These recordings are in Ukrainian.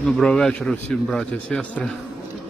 Доброго вечора всім браті і сестри.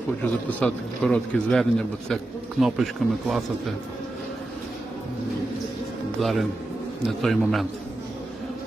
Хочу записати коротке звернення, бо це кнопочками класати. Зараз не той момент.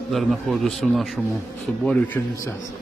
Зараз знаходжуся в нашому соборі в.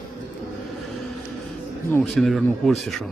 Ну, всі, мабуть, в курсі, що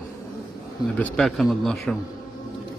небезпека над нашим,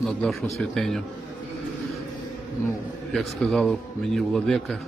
над нашою святиню. Ну, як сказав мені владика,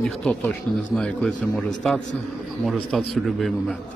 ніхто точно не знає, коли це може статися, а може статися в будь-який момент.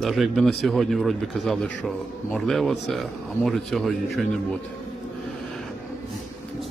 Навіть якби на сьогодні вроді казали, що можливо це, а може цього нічого й не бути.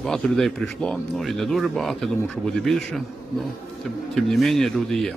Багато людей прийшло, ну і не дуже багато, я думаю, що буде більше. Ну, тим, тим не менше, люди є.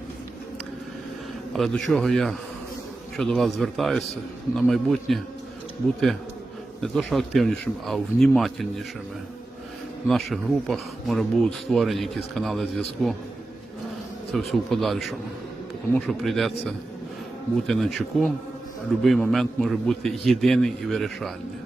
Але до чого я що до вас звертаюся, на майбутнє бути не то, що активнішими, а внімательнішими. В наших групах може будуть створені якісь канали зв'язку. Це все в подальшому. Тому що прийдеться бути на чеку, будь-який момент може бути єдиний і вирішальний.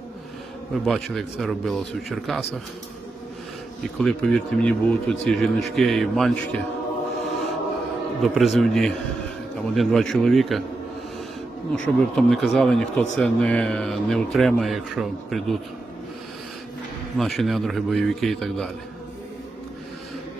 Ви бачили, як це робилося в Черкасах. І коли, повірте мені, будуть оці жіночки і мальчики до призивні, там один-два чоловіка. Ну, щоб ви потім не казали, ніхто це не, не утримає, якщо прийдуть наші недороги бойовики і так далі.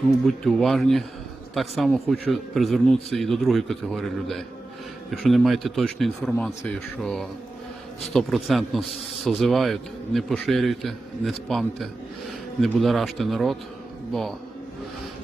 Тому будьте уважні. Так само хочу призвернутися і до другої категорії людей. Якщо не маєте точної інформації, що стопроцентно созивають, не поширюйте, не спамте, не будоражте народ, бо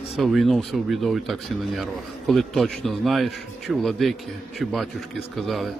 все в війну, все в біду і так всі на нервах. Коли точно знаєш, чи владики, чи батюшки сказали,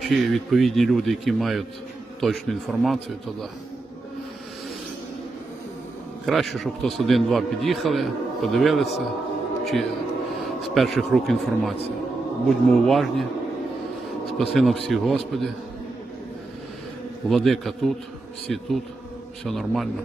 чи відповідні люди, які мають точну інформацію, то да. Краще, щоб хтось один-два під'їхали, подивилися, чи з перших рук інформація. Будьмо уважні, спаси на всіх Господі. Владика тут, всі тут, все нормально.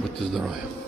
Будьте здорові.